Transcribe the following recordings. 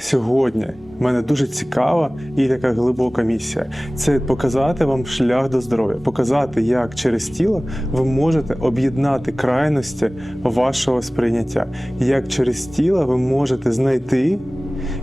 сьогодні в мене дуже цікава і така глибока місія. Це показати вам шлях до здоров'я, показати, як через тіло ви можете об'єднати крайності вашого сприйняття, як через тіло ви можете знайти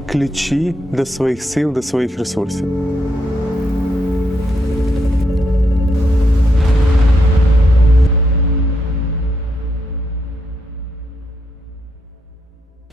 ключі до своїх сил, до своїх ресурсів.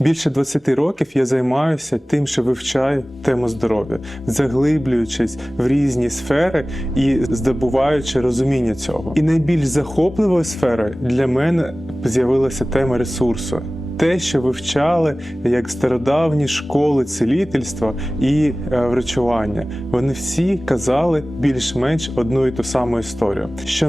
Більше 20 років я займаюся тим, що вивчаю тему здоров'я, заглиблюючись в різні сфери і здобуваючи розуміння цього. І найбільш захопливою сферою для мене з'явилася тема ресурсу. Те, що вивчали як стародавні школи цілительства і е, врачування, вони всі казали більш-менш одну і ту саму історію, що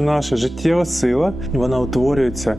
наша життєва сила вона утворюється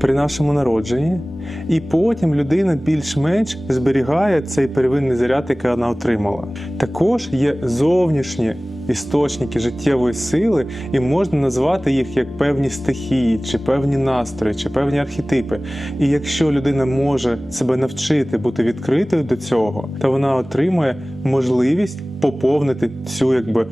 при нашому народженні, і потім людина більш-менш зберігає цей первинний заряд, який вона отримала. Також є зовнішні істочники життєвої сили, і можна назвати їх як певні стихії, чи певні настрої, чи певні архетипи. І якщо людина може себе навчити бути відкритою до цього, то вона отримує можливість поповнити цю якби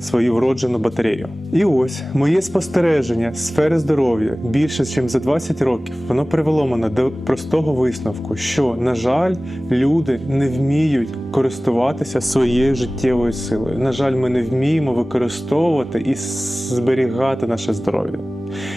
свою вроджену батарею. І ось моє спостереження сфери здоров'я більше ніж за 20 років воно привело мене до простого висновку, що на жаль, люди не вміють користуватися своєю життєвою силою. На жаль, ми не вміємо використовувати і зберігати наше здоров'я.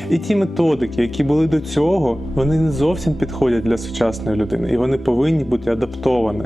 І ті методики, які були до цього, вони не зовсім підходять для сучасної людини, і вони повинні бути адаптовані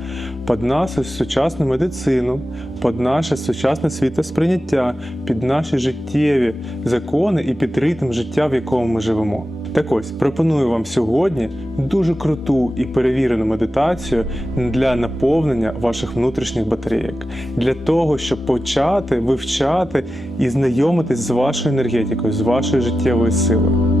під нашу сучасну медицину, під наше сучасне світосприйняття, під наші життєві закони і під ритм життя, в якому ми живемо. Так ось пропоную вам сьогодні дуже круту і перевірену медитацію для наповнення ваших внутрішніх батарейок, для того, щоб почати вивчати і знайомитись з вашою енергетикою, з вашою життєвою силою.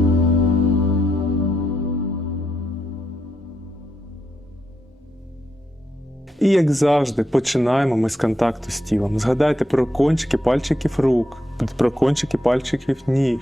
І як завжди, починаємо ми з контакту з тілом. Згадайте про кончики пальчиків рук, про кончики пальчиків ніг,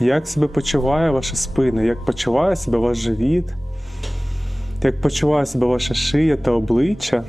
як себе почуває ваша спина, як почуває себе ваш живіт, як почуває себе ваша шия та обличчя.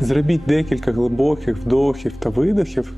Зробіть декілька глибоких вдохів та видохів.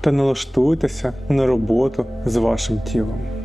Та налаштуйтеся на роботу з вашим тілом.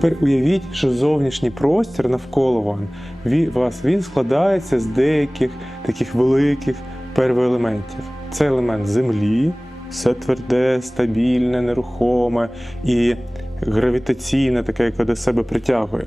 Тепер уявіть, що зовнішній простір навколо вас він складається з деяких таких великих первоелементів. Це елемент землі, все тверде, стабільне, нерухоме і гравітаційне, таке, яке до себе притягує.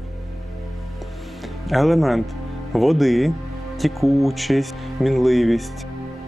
Елемент води, тікучість, мінливість,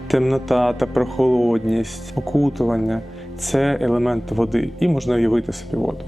темнота та прохолодність, окутування це елемент води, і можна уявити собі воду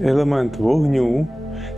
елемент вогню,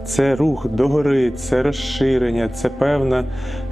це рух догори, це розширення, це певна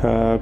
е,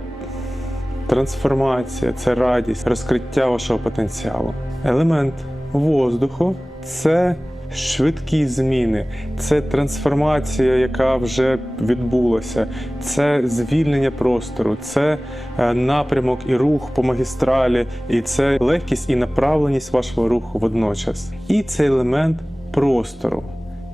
трансформація, це радість, розкриття вашого потенціалу. Елемент воздуху це швидкі зміни, це трансформація, яка вже відбулася, це звільнення простору, це е, напрямок і рух по магістралі, і це легкість і направленість вашого руху водночас. І це елемент простору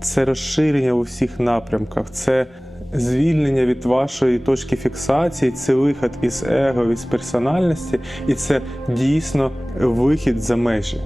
це розширення у всіх напрямках, це звільнення від вашої точки фіксації, це вихід із его, із персональності, і це дійсно вихід за межі.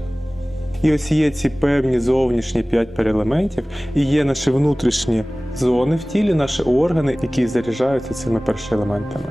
І ось є ці певні зовнішні п'ять перелементів, і є наші внутрішні зони в тілі, наші органи, які заряджаються цими першоелементами.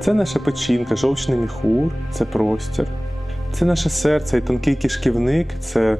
Це наша печінка, жовчний міхур, це простір. Це наше серце і тонкий кишківник, це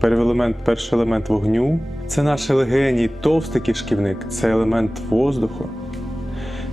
перелемент, перший елемент вогню. Це наші легені, товстий кишківник, це елемент воздуху.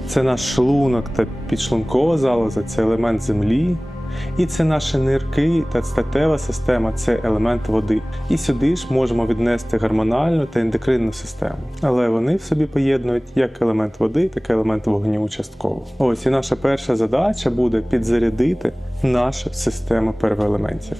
Це наш шлунок та підшлункова залоза, це елемент землі. І це наші нирки та статева система це елемент води. І сюди ж можемо віднести гормональну та ендокринну систему. Але вони в собі поєднують як елемент води, так і елемент вогню частково. Ось і наша перша задача буде підзарядити нашу систему первоелементів.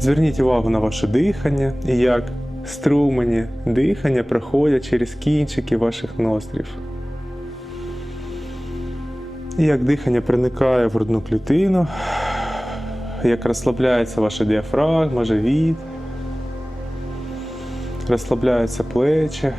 Зверніть увагу на ваше дихання і як струмені дихання проходять через кінчики ваших ноздрів. І як дихання проникає в грудну клітину, як розслабляється ваша діафрагма, живіт, розслабляються плечі.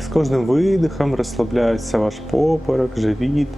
З кожним видихом розслабляється ваш поперек, живіт,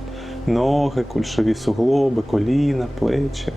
ноги, кульшові суглоби, коліна, плечі.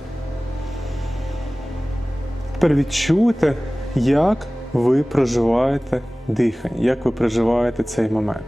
Тепер відчуйте, як ви проживаєте дихання, як ви проживаєте цей момент.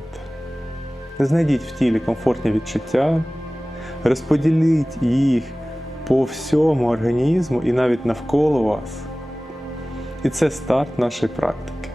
Знайдіть в тілі комфортні відчуття, розподіліть їх по всьому організму і навіть навколо вас. І це старт нашої практики.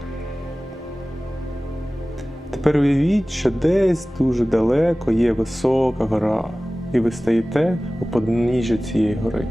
Тепер уявіть, що десь дуже далеко є висока гора, і ви стоїте у подніжжі цієї гори.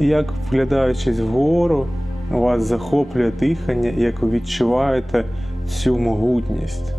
Як вглядаючись вгору, вас захоплює дихання, як ви відчуваєте цю могутність.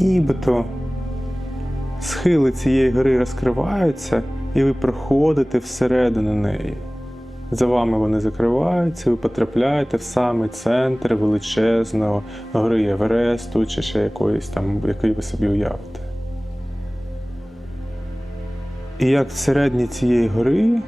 Нібито схили цієї гори розкриваються, і ви проходите всередину неї. За вами вони закриваються, ви потрапляєте в самий центр величезного гори Евересту чи ще якоїсь там, який ви собі уявите. І як всередині цієї гори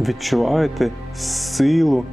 відчуваєте силу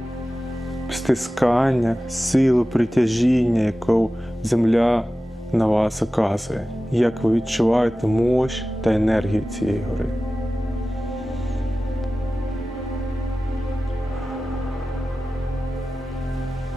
стискання, силу притяжіння, яку земля на вас оказує, як ви відчуваєте мощ та енергію цієї гори.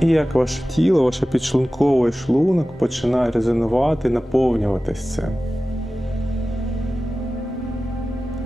І як ваше тіло, ваше підшлунковий шлунок починає резонувати, наповнюватись цим.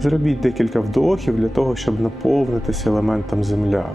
Зробіть декілька вдохів для того, щоб наповнитися елементом земля.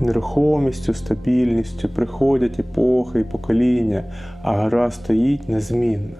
Нерухомістю, стабільністю приходять епохи і покоління, а гора стоїть незмінна.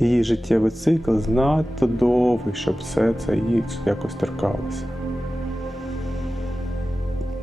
Її життєвий цикл знадто довгий, щоб все це їй якось торкалося.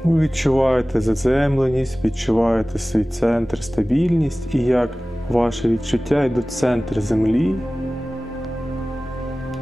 Ви відчуваєте заземленість, відчуваєте свій центр, стабільність і як ваші відчуття йдуть в центр землі.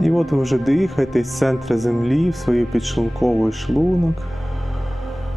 І от ви вже дихаєте з центру землі в свою підшлунковий шлунок.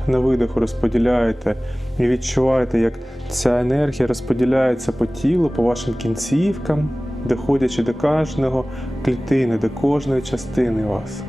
На видиху розподіляєте і відчуваєте, як ця енергія розподіляється по тілу, по вашим кінцівкам, доходячи до кожного клітини, до кожної частини вас.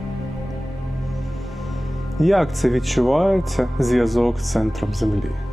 Як це відчувається зв'язок з центром Землі?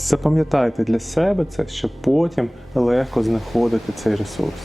Запам'ятайте для себе це, щоб потім легко знаходити цей ресурс.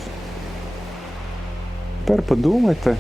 Тепер подумайте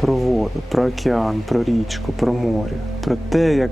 про воду, про океан, про річку, про море, про те, як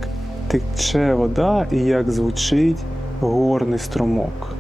тече вода і як звучить горний струмок.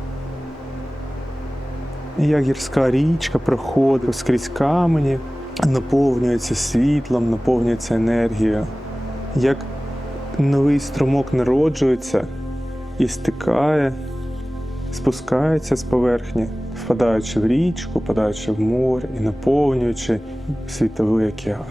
І як гірська річка проходить скрізь камені, наповнюється світлом, наповнюється енергією, як новий струмок народжується і стикає, спускається з поверхні, впадаючи в річку, впадаючи в море і наповнюючи світовий океан.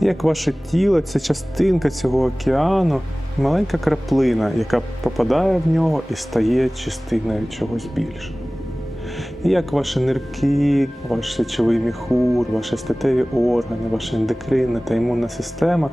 Як ваше тіло це частинка цього океану, маленька краплина, яка попадає в нього і стає частиною чогось більшого. Як ваші нирки, ваш сечовий міхур, ваші статеві органи, ваша ендокринна та імунна система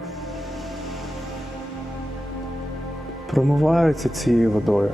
промиваються цією водою.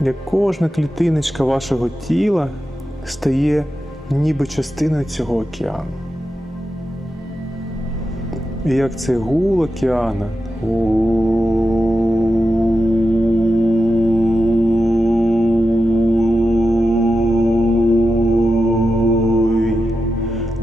Як кожна клітиночка вашого тіла стає ніби частиною цього океану. І як цей гул океана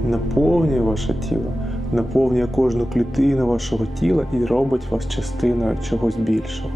наповнює ваше тіло, наповнює кожну клітину вашого тіла і робить вас частиною чогось більшого.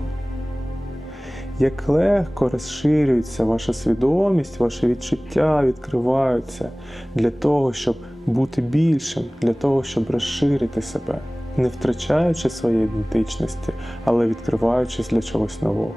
Як легко розширюється ваша свідомість, ваші відчуття відкриваються для того, щоб бути більшим, для того, щоб розширити себе, не втрачаючи своєї ідентичності, але відкриваючись для чогось нового.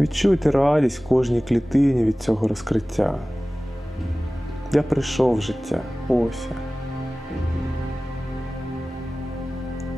Відчуйте радість в кожній клітині від цього розкриття. Я прийшов в життя. Ось.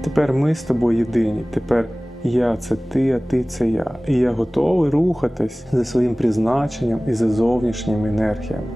Тепер ми з тобою єдині. Тепер я це ти, а ти це я. І я готовий рухатись за своїм призначенням і за зовнішніми енергіями.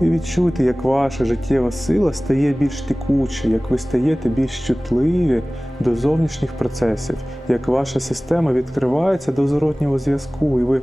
І відчуйте, як ваша життєва сила стає більш текучою, як ви стаєте більш чутливі до зовнішніх процесів, як ваша система відкривається до зворотнього зв'язку, і ви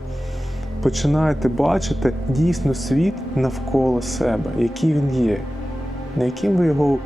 починаєте бачити дійсно світ навколо себе, який він є, не яким ви його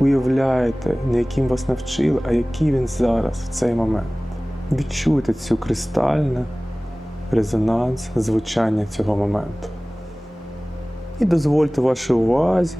уявляєте, не яким вас навчили, а який він зараз в цей момент. Відчуйте цю кристальне резонанс звучання цього моменту. І дозвольте вашій увазі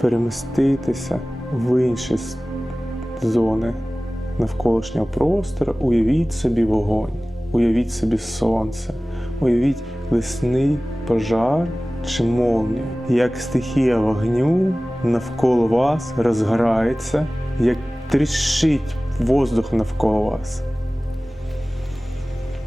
переміститися в інші зони навколишнього простору. Уявіть собі вогонь, уявіть собі сонце, уявіть лісний пожар чи молнію, як стихія вогню навколо вас розгорається, як тріщить воздух навколо вас.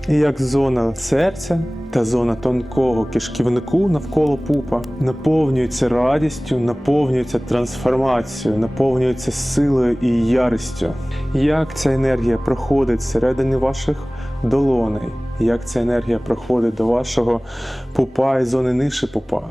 І як зона серця та зона тонкого кишківнику навколо пупа наповнюється радістю, наповнюється трансформацією, наповнюється силою і ярістю. Як ця енергія проходить всередині ваших долоней, як ця енергія проходить до вашого пупа і зони ниші пупа.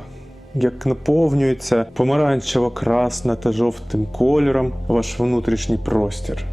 Як наповнюється помаранчево-красна та жовтим кольором ваш внутрішній простір.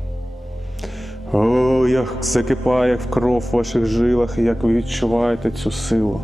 О, як закипає в кров в ваших жилах, як ви відчуваєте цю силу.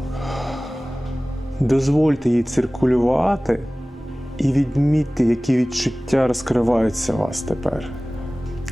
Дозвольте їй циркулювати і відмітьте, які відчуття розкриваються у вас тепер.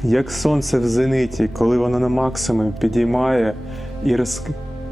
Як сонце в зениті, коли воно на максимум підіймає і, роз...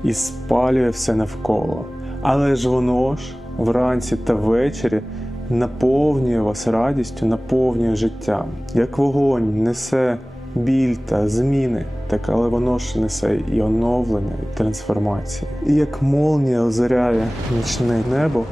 і спалює все навколо. Але ж воно ж вранці та ввечері наповнює вас радістю, наповнює життям. Як вогонь несе біль та зміни, так але воно ж несе і оновлення, і трансформації. І як молнія озаряє нічне небо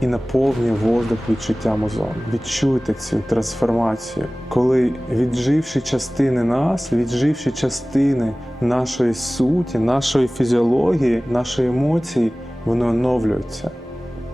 і наповнює воздух відчуттям озону. Відчуйте цю трансформацію, коли відживши частини нас, відживши частини нашої суті, нашої фізіології, нашої емоції, вони оновлюються.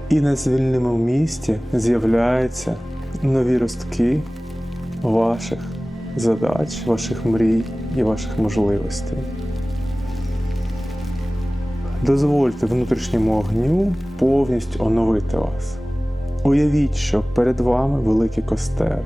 І на звільному місці з'являються нові ростки ваших задач, ваших мрій і ваших можливостей. Дозвольте внутрішньому огню повністю оновити вас. Уявіть, що перед вами великий костер.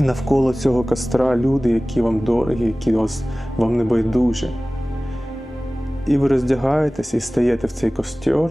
Навколо цього костра люди, які вам дорогі, які вас, вам не байдужі. І ви роздягаєтесь і стаєте в цей костер,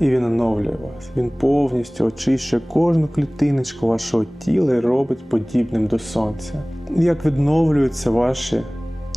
і він оновлює вас. Він повністю очищує кожну клітиночку вашого тіла і робить подібним до сонця. Як відновлюються ваші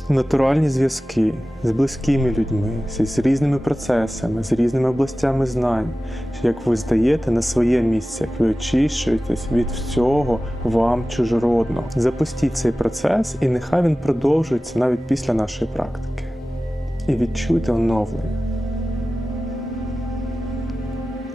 натуральні зв'язки з близькими людьми, з різними процесами, з різними областями знань, як ви здаєте на своє місце, як ви очищуєтесь від всього вам чужородного. Запустіть цей процес, і нехай він продовжується навіть після нашої практики. І відчуйте оновлення.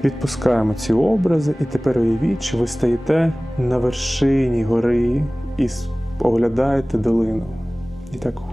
Відпускаємо ці образи, і тепер уявіть, що ви стоїте на вершині гори і оглядаєте долину. І так.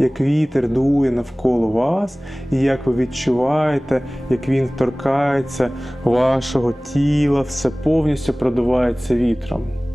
Як вітер дує навколо вас, і як ви відчуваєте, як він торкається вашого тіла, все повністю продувається вітром.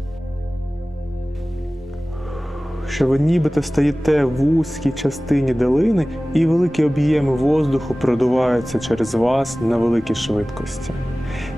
Що ви нібито стоїте в вузькій частині долини, і великі об'єми воздуху продуваються через вас на великій швидкості.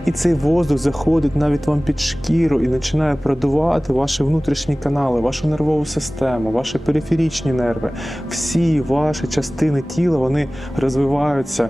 І цей воздух заходить навіть вам під шкіру і починає продувати ваші внутрішні канали, вашу нервову систему, ваші периферічні нерви. Всі ваші частини тіла вони розвиваються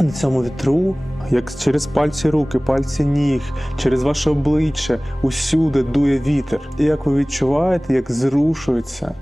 на цьому вітру, як через пальці руки, пальці ніг, через ваше обличчя, усюди дує вітер. І як ви відчуваєте, як зрушується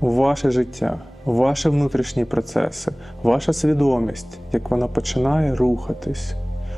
ваше життя, ваші внутрішні процеси, ваша свідомість, як вона починає рухатись.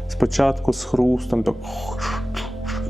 Спочатку з хрустом, так,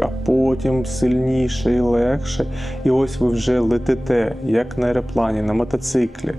а потім сильніше і легше. І ось ви вже летите, як на аероплані, на мотоциклі.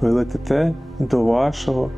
Ви летите до вашого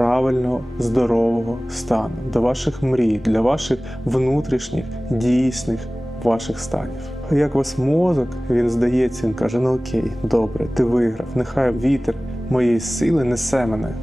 правильного, здорового стану, до ваших мрій, для ваших внутрішніх, дійсних ваших станів. Як вас мозок, він здається, він каже: ну окей, добре, ти виграв, нехай вітер моєї сили несе мене.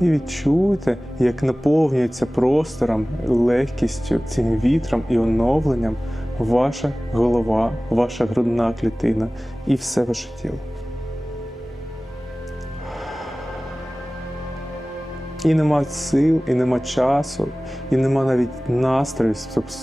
І відчуйте, як наповнюється простором, легкістю, цим вітром і оновленням ваша голова, ваша грудна клітина і все ваше тіло. І нема сил, і нема часу, і нема навіть настрою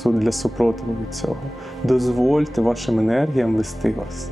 для супротиву від цього. Дозвольте вашим енергіям вести вас.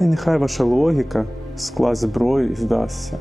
І нехай ваша логіка скласть зброю і здасться.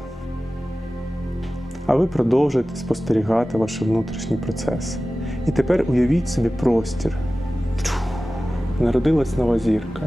А ви продовжуєте спостерігати ваші внутрішні процеси. І тепер уявіть собі простір. Народилась нова зірка,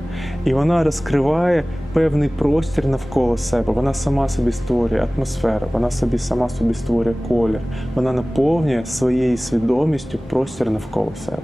і вона розкриває певний простір навколо себе. Вона сама собі створює атмосферу, вона собі сама собі створює колір, вона наповнює своєю свідомістю простір навколо себе.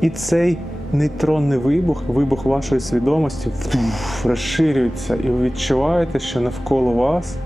І цей нейтронний вибух, вибух вашої свідомості розширюється, і ви відчуваєте, що навколо вас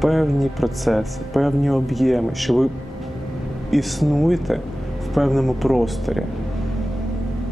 певні процеси, певні об'єми, що ви існуєте в певному просторі.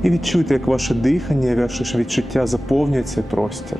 І відчуйте, як ваше дихання, ваше відчуття заповнює цей простір.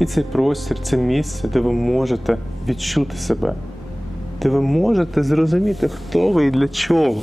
І цей простір це місце, де ви можете відчути себе, де ви можете зрозуміти, хто ви і для чого.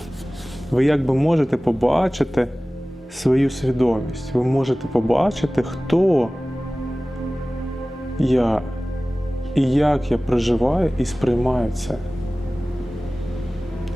Ви якби можете побачити свою свідомість. Ви можете побачити, хто я і як я проживаю і сприймаю це.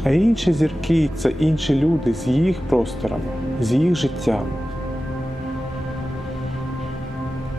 А інші зірки це інші люди з їх просторами, з їх життям.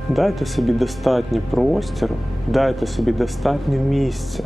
Дайте собі достатньо простору, дайте собі достатньо місця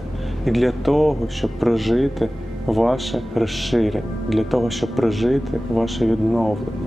і для того, щоб прожити ваше розширення, для того, щоб прожити ваше відновлення.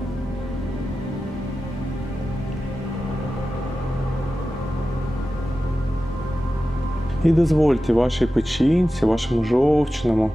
І дозвольте вашій печінці, вашому жовчному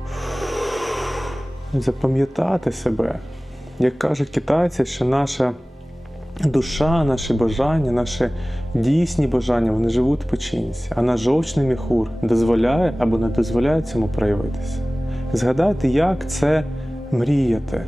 запам'ятати себе. Як кажуть китайці, що наша душа, наші бажання, наші дійсні бажання, вони живуть в печінці, а наш жовчний міхур дозволяє або не дозволяє цьому проявитися. Згадайте, як це мріяти,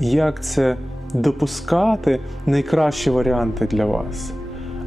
як це допускати найкращі варіанти для вас.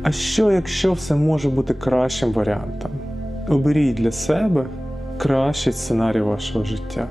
А що, якщо все може бути кращим варіантом? Оберіть для себе кращий сценарій вашого життя.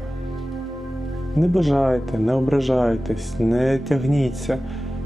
Не бажайте, не ображайтесь, не тягніться.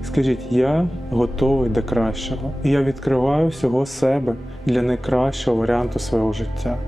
Скажіть, я готовий до кращого, і я відкриваю всього себе для найкращого варіанту свого життя.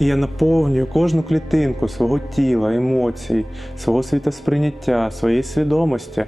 І я наповнюю кожну клітинку свого тіла, емоцій, свого світосприйняття, своєї свідомості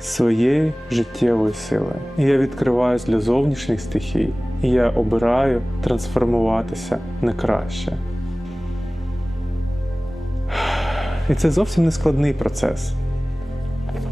своєї життєвої сили. І я відкриваюсь для зовнішніх стихій, і я обираю трансформуватися на краще. І це зовсім не складний процес.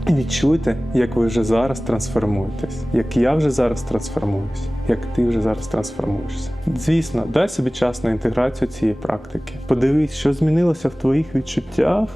І Відчуйте, як ви вже зараз трансформуєтесь, як я вже зараз трансформуюсь, як ти вже зараз трансформуєшся. Звісно, дай собі час на інтеграцію цієї практики. Подивись, що змінилося в твоїх відчуттях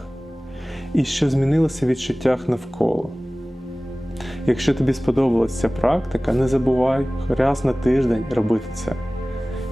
і що змінилося в відчуттях навколо. Якщо тобі сподобалася ця практика, не забувай раз на тиждень робити це.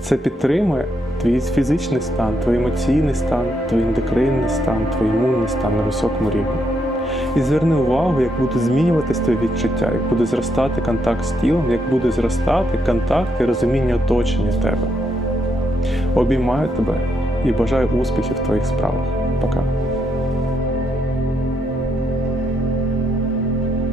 Це підтримує твій фізичний стан, твій емоційний стан, твій ендокринний стан, твій імунний стан на високому рівні. І зверни увагу, як буде змінюватись твоє відчуття, як буде зростати контакт з тілом, як буде зростати контакт і розуміння оточення тебе. Обіймаю тебе і бажаю успіхів в твоїх справах. Пока.